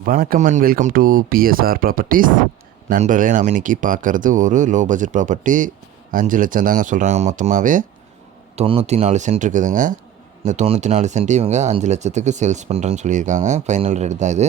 வணக்கம் and welcome to BSR properties நண்பர்களே நாம் இன்றைக்கி பார்க்குறது ஒரு லோ பட்ஜெட் ப்ராப்பர்ட்டி அஞ்சு லட்சம் தாங்க சொல்கிறாங்க மொத்தமாகவே தொண்ணூற்றி நாலு சென்ட் இருக்குதுங்க. இந்த தொண்ணூற்றி நாலு சென்ட் இவங்க அஞ்சு லட்சத்துக்கு சேல்ஸ் பண்ணுறேன்னு சொல்லியிருக்காங்க. ஃபைனல் ரேட் தான் இது.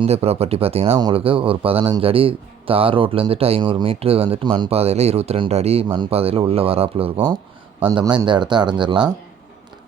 இந்த ப்ராப்பர்ட்டி பார்த்திங்கன்னா உங்களுக்கு ஒரு பதினஞ்சு அடி தார் ரோட்லேருந்துட்டு ஐநூறு மீட்ரு வந்துட்டு மண் பாதையில் இருபத்தி ரெண்டு அடி மண் பாதையில் உள்ளே வராப்பில் இருக்கும். வந்தோம்னா இந்த இடத்த அடைஞ்சிடலாம்.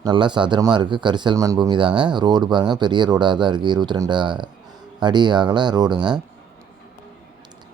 நல்லா சதுரமாக இருக்குது கரிசல் மண் பூமி தாங்க. ரோடு பாருங்கள் பெரிய ரோடாக தான் இருக்குது இருபத்தி ரெண்டு அடி ஆகலை ரோடுங்க.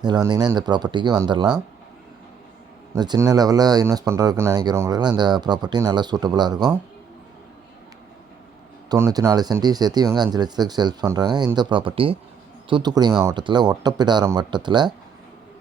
இதில் வந்தீங்கன்னா இந்த ப்ராப்பர்ட்டிக்கு வந்துடலாம் இந்த சின்ன லெவலில் இன்வெஸ்ட் பண்ணுறதுக்கு நினைக்கிறவங்களுக்குலாம் இந்த ப்ராப்பர்ட்டி நல்லா சூட்டபுளாக இருக்கும். தொண்ணூற்றி நாலு சென்டி சேர்த்து இவங்க அஞ்சு லட்சத்துக்கு சேல்ஸ் பண்ணுறாங்க இந்த ப்ராப்பர்ட்டி தூத்துக்குடி மாவட்டத்தில் ஒட்டப்பிடாரம் வட்டத்தில்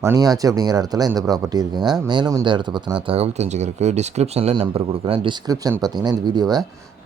மணியாச்சி அப்படிங்கிற இடத்துல இந்த ப்ராப்பர்ட்டி இருக்குங்க. மேலும் இந்த இடத்த பற்றின தகவல் தெரிஞ்சுக்கிறதுக்கு டிஸ்கிரிப்ஷனில் நம்பர் கொடுக்குறேன். டிஸ்கிரிப்ஷன் பார்த்தீங்கன்னா இந்த வீடியோவை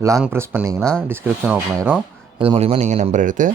லாங் ப்ரெஸ் பண்ணிங்கன்னா டிஸ்கிரிப்ஷன் ஓப்பன் ஆயிரும். இது மூலிமா நீங்கள் நம்பர் எடுத்து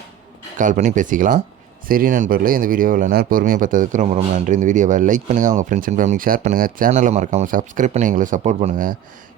கால் பண்ணி பேசிக்கலாம். சரி நண்பர்களே இந்த வீடியோ நேரம் பொறுமையாக பார்த்ததுக்கு ரொம்ப ரொம்ப நன்றி. இந்த வீடியோவை லைக் பண்ணுங்கள் உங்கள் ஃப்ரெண்ட்ஸ் அண்ட் ஃபேமிலிக்கு ஷேர் பண்ணுங்கள் சேனலை மறக்காமல் சப்ஸ்கிரைப் பண்ணி எங்களை சப்போர்ட் பண்ணுங்கள்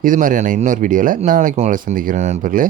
இது மாதிரியான இன்னொரு வீடியோவில் நாளைக்கு உங்களை சந்திக்கிறேன் நண்பர்களே.